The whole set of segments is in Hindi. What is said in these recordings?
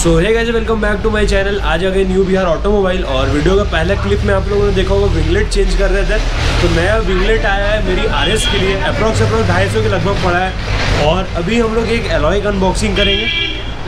सो है guys welcome back to my channel आज आ गए न्यू बिहार ऑटोमोबाइल और वीडियो का पहला क्लिप में आप लोगों ने देखा होगा विंगलेट चेंज कर रहे थे। तो नया विंगलेट आया है मेरी आरएस के लिए अप्रॉक्स अप्रॉक्स ढाई के लगभग पड़ा है। और अभी हम लोग एक एलॉय का अनबॉक्सिंग करेंगे।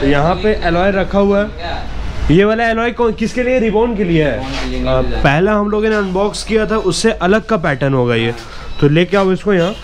तो यहाँ पे एलॉय रखा हुआ है। ये वाला एलॉय किसके लिए? रिबॉन के लिए है। पहला हम लोगों ने अनबॉक्स किया था, उससे अलग का पैटर्न होगा ये। तो लेके आओ इसको यहाँ।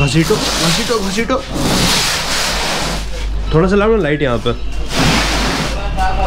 घसीटो घसीटो घसीटो। थोड़ा सा लाओ ना लाइट यहाँ पे।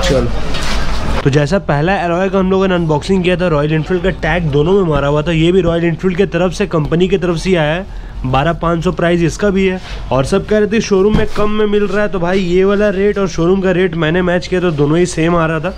चलो। तो जैसा पहला एलॉय का हम लोगों ने अनबॉक्सिंग किया था रॉयल इनफील्ड का टैग दोनों में मारा हुआ था। ये भी रॉयल इनफील्ड की तरफ़ से कंपनी की तरफ़ से आया है। बारह पाँच सौ प्राइस इसका भी है। और सब कह रहे थे शोरूम में कम में मिल रहा है। तो भाई, ये वाला रेट और शोरूम का रेट मैंने मैच किया तो दोनों ही सेम आ रहा था।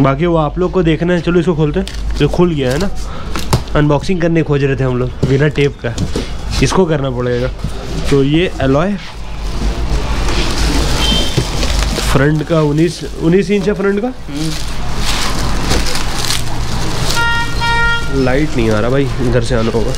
बाकी वो आप लोग को देखना है। चलो इसको खोलते हैं। तो खुल गया है ना। अनबॉक्सिंग करने खोज रहे थे हम लोग, बिना टेप का। इसको करना पड़ेगा। तो ये एलॉय फ्रंट का उन्नीस उन्नीस इंच है फ्रंट का? लाइट नहीं आ रहा भाई इधर से आना होगा।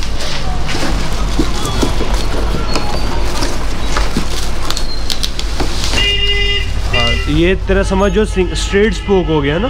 हाँ ये तेरा समझ जो स्ट्रेट स्पोक हो गया ना?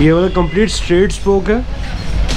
ये वाला कंप्लीट स्ट्रेट स्पोक है।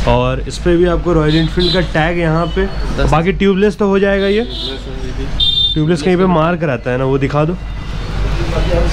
और इस पर भी आपको रॉयल इनफील्ड का टैग यहाँ पे। बाकी ट्यूबलेस तो हो जाएगा ये। ट्यूबलेस कहीं पे मार्क रहता है ना वो दिखा दो।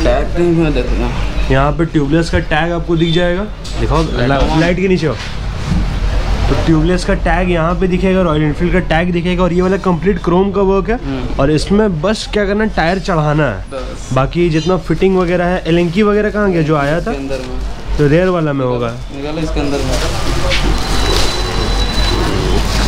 टैग नहीं मैं देखना यहाँ पे ट्यूबलेस का टैग आपको दिख जाएगा। दिखाओ लाइट के नीचे हो तो ट्यूबलेस का टैग यहाँ पे दिखेगा रॉयल इनफील्ड का टैग दिखेगा और ये वाला कंप्लीट क्रोम का वर्क है। और इसमें बस क्या करना है टायर चढ़ाना है। बाकी जितना फिटिंग वगैरह है एलेंकी वगैरह कहाँ गया जो आया था? इसके अंदर में। तो रेयर वाला में होगा। इसके अंदर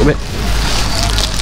में।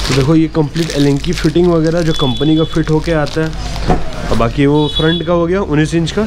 तो देखो ये कंप्लीट एलेंकी फिटिंग वगैरह जो कंपनी का फिट होके आता है। और बाकी वो फ्रंट का हो गया, उन्नीस इंच का।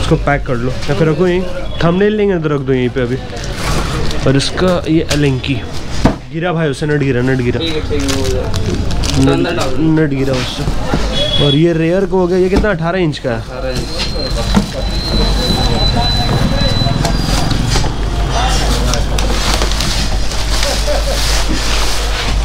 उसको पैक कर लो। या फिर रखो यहीं। थंबनेल लेंगे तो रख दो यहीं पे अभी। और इसका ये एलेंकी गिरा भाई उससे नट गिरा नट गिरा। नट गिरा उससे और ये रेयर का हो गया, ये कितना, अठारह इंच का है?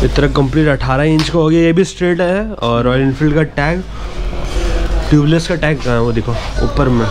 इतना कंप्लीट 18 इंच का हो गया, ये भी स्ट्रेट है। और रॉयल इनफील्ड का टैग ट्यूबलेस का टैग कहाँ है वो देखो ऊपर में।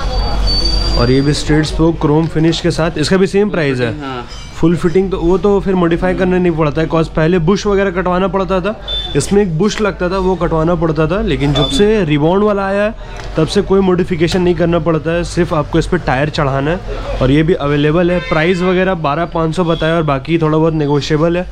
और ये भी स्ट्रेट स्पोक क्रोम फिनिश के साथ इसका भी सेम प्राइस है। हाँ। फुल फिटिंग तो वो तो फिर मॉडिफाई करना नहीं पड़ता है कॉज पहले बुश वगैरह कटवाना पड़ता था इसमें एक बुश लगता था वो कटवाना पड़ता था लेकिन जब से रिबॉन्ड वाला आया है तब से कोई मॉडिफिकेशन नहीं करना पड़ता है सिर्फ़ आपको इस पर टायर चढ़ाना है। और ये भी अवेलेबल है प्राइस वगैरह बारह पाँच सौ बताया और बाकी थोड़ा बहुत नेगोशिएबल है।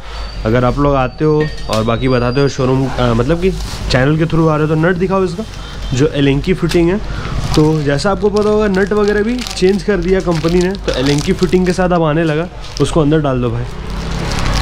अगर आप लोग आते हो और बाकी बताते हो शोरूम मतलब कि चैनल के थ्रू आ रहे हो तो नट दिखाओ इसका। जो एलेंकी फिटिंग है। तो जैसा आपको पता होगा नट वगैरह भी चेंज कर दिया कंपनी ने। तो एलेंकी फिटिंग के साथ अब आने लगा। उसको अंदर डाल दो भाई।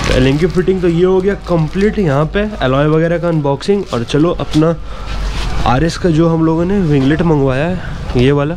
तो एलेंकी फिटिंग तो ये हो गया कंप्लीट यहाँ पे। एलॉय वगैरह का अनबॉक्सिंग और चलो अपना आरएस का जो हम लोगों ने विंगलेट मंगवाया है, ये वाला।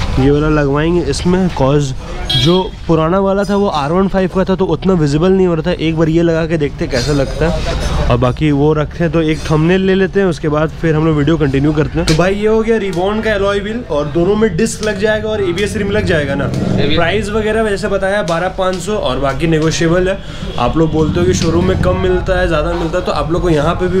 ये वाला लगवाएँगे। इसमें कॉज जो पुराना वाला था वो आर वन फाइव का था तो उतना विजिबल नहीं हो रहा था। एक बार ये लगा के देखते कैसा लगता है। और बाकी वो रखते हैं तो एक थंबनेल ले लेते हैं उसके बाद फिर हम लोग वीडियो कंटिन्यू करते हैं। तो भाई ये हो गया रिबॉन का एलॉय व्हील और दोनों में डिस्क लग जाएगा और एबीएस रिम लग जाएगा ना। प्राइस वगैरह जैसे बताया बारह पाँच सौ और बाकी नेगोशिएबल है। आप लोग बोलते हो कि शोरूम में कम मिलता है ज़्यादा मिलता है तो आप लोग को यहाँ पर भी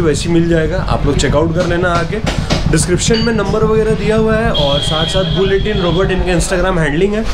वैसे मिल जाएगा। आप लोग चेकआउट कर लेना आके। डिस्क्रिप्शन में नंबर वगैरह दिया हुआ है और साथ साथ बुलेटिन रोबोट इनके इंस्टाग्राम हैंडलिंग है।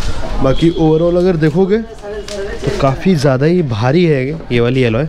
बाकी ओवरऑल अगर देखोगे तो काफ़ी ज़्यादा ही भारी है ये वाली एलॉय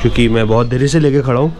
क्योंकि मैं बहुत देरी से लेके खड़ा हूँ।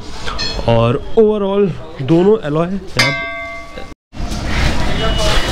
और ओवरऑल दोनों एलॉय यहाँ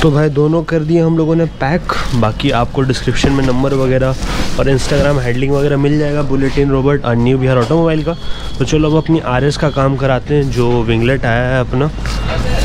तो भाई दोनों कर दिए, हम लोगों ने पैक। बाकी आपको डिस्क्रिप्शन में नंबर वगैरह और इंस्टाग्राम हैंडलिंग वगैरह मिल जाएगा बुलेटिन रोबोट और न्यू बिहार ऑटोमोबाइल का। तो चलो अब अपनी आरएस का काम कराते हैं, जो विंगलेट आया है अपना।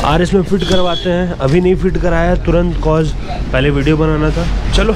आरएस में फिट करवाते हैं, अभी नहीं फिट कराया है तुरंत कॉज पहले वीडियो बनाना था। चलो।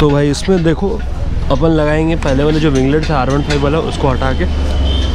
तो भाई इसमें देखो, अपन लगाएँगे, पहले वाले जो विंगलेट था आर वन फाइव वाला, उसको हटा के,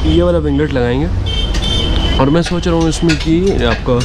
ये वाला विंगलेट लगाएँगे। और मैं सोच रहा हूँ इसमें कि आपका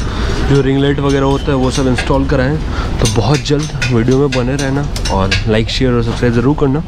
जो रिंग लाइट वगैरह होता है वो सब इंस्टॉल कराएँ तो बहुत जल्द वीडियो में बने रहना और लाइक शेयर और सब्सक्राइब ज़रूर करना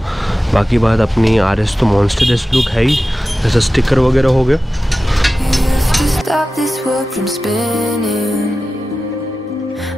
बाकी बात अपनी आर एस तो मॉन्स्टर एस लुक है ही जैसे स्टिकर वगैरह हो गया.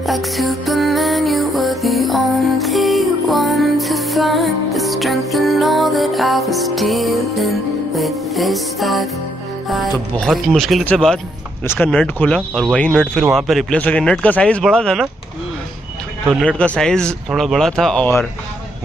Like Superman, you were the only one to find the strength in all that I was dealing तो बहुत मुश्किल से बाद इसका नट खुला और वही नट फिर वहाँ पे रिप्लेस हो गया। नट का साइज़ बड़ा था ना? तो नट का साइज़ थोड़ा बड़ा था और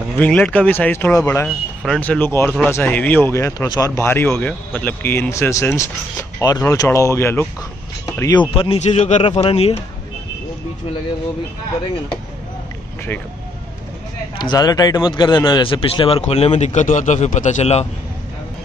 विंगलेट का भी साइज़ थोड़ा बड़ा है। फ्रंट से लुक और थोड़ा सा हेवी हो गया थोड़ा सा और भारी हो गया। मतलब कि इन से सेंस और थोड़ा चौड़ा हो गया लुक और ये ऊपर नीचे जो कर रहा है फरहान ये? वो बीच में लगे वो भी करेंगे ना। ठीक। है ज़्यादा टाइट मत कर देना। जैसे पिछले बार खोलने में दिक्कत हुआ था फिर पता चला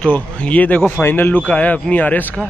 तो ये देखो फाइनल लुक आया अपनी आरएस का।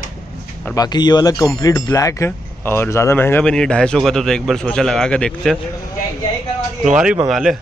और बाकी ये वाला कंप्लीट ब्लैक है। और ज़्यादा महँगा भी नहीं है ढाई सौ का तो, तो एक बार सोचा लगा के देखते हैं। तुम्हारी भी मंगा ले।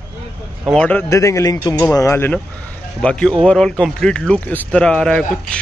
हम ऑर्डर दे देंगे लिंक तुमको मंगा लेना। तो बाकी ओवरऑल कंप्लीट लुक इस तरह आ रहा है कुछ.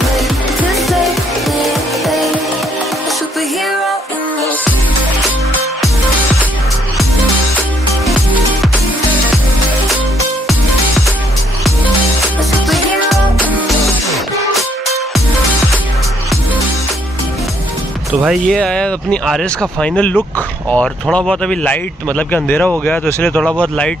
तो भाई ये आया अपनी आरएस का फाइनल लुक और थोड़ा बहुत अभी लाइट मतलब कि अंधेरा हो गया तो इसलिए थोड़ा बहुत लाइट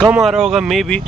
कम आ रहा होगा मे भी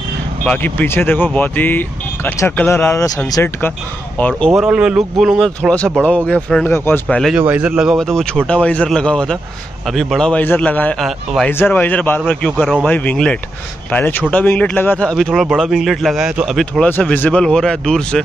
बाकी पीछे देखो, बहुत ही अच्छा कलर आ रहा है सनसेट का। और ओवरऑल मैं लुक बोलूँगा तो थोड़ा सा बड़ा हो गया फ्रंट का कॉज पहले जो वाइज़र लगा हुआ था, वो छोटा वाइज़र लगा हुआ था। अभी बड़ा वाइज़र लगाया वाइज़र वाइज़र बार बार क्यों कर रहा हूँ भाई? विंगलेट पहले छोटा विंगलेट लगा था, अभी थोड़ा बड़ा विंगलेट लगा है तो अभी थोड़ा सा विजिबल हो रहा है दूर से।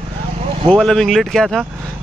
वो वाला विंगलेट क्या था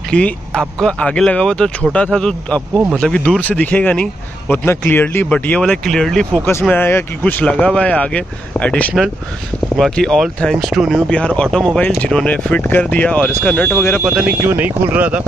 कि आपका आगे लगा हुआ तो छोटा था तो आपको मतलब कि दूर से दिखेगा नहीं उतना क्लियरली बट ये वाला क्लियरली फोकस में आएगा कि कुछ लगा हुआ है आगे एडिशनल बाकी all thanks to new Bihar automobile जिन्होंने फिट कर दिया और इसका नट वगैरह पता नहीं क्यों नहीं खुल रहा था।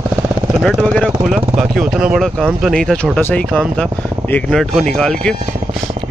तो नट वगैरह खोला, बाकी उतना बड़ा काम तो नहीं था, छोटा सा ही काम था। एक नट को निकाल के,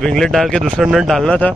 विंगलेट डाल के दूसरा नट डालना था।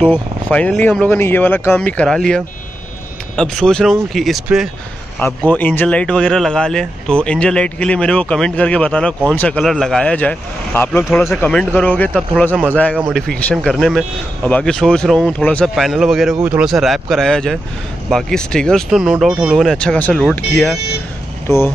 तो फाइनली हम लोगों ने ये वाला काम भी करा लिया। अब सोच रहा हूँ कि इस पर आपको एंजल लाइट वगैरह लगा लें। तो एंजल लाइट के लिए मेरे को कमेंट करके बताना कौन सा कलर लगाया जाए। आप लोग थोड़ा सा कमेंट करोगे, तब थोड़ा सा मज़ा आएगा मॉडिफिकेशन करने में। और बाकी सोच रहा हूँ थोड़ा सा पैनल वगैरह को भी थोड़ा सा रैप कराया जाए। बाकी स्टिकर्स तो नो डाउट हम लोगों ने अच्छा खासा लोड किया है। तो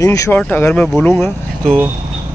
इन शॉर्ट अगर मैं बोलूँगा तो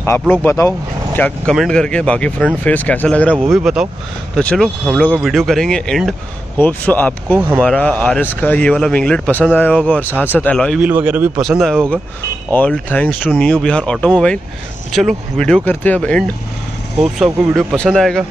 आप लोग बताओ क्या कमेंट करके बाकी फ्रंट फेस कैसा लग रहा है वो भी बताओ। तो चलो, हम लोग वीडियो करेंगे एंड होप्स सो आपको हमारा आरएस का ये वाला विंगलेट पसंद आया होगा और साथ साथ एलॉय व्हील वगैरह भी पसंद आया होगा। All thanks to new Bihar automobile तो चलो वीडियो करते हैं अब एंड होप्स आपको वीडियो पसंद आएगा।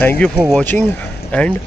Thank you for watching and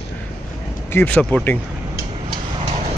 keep supporting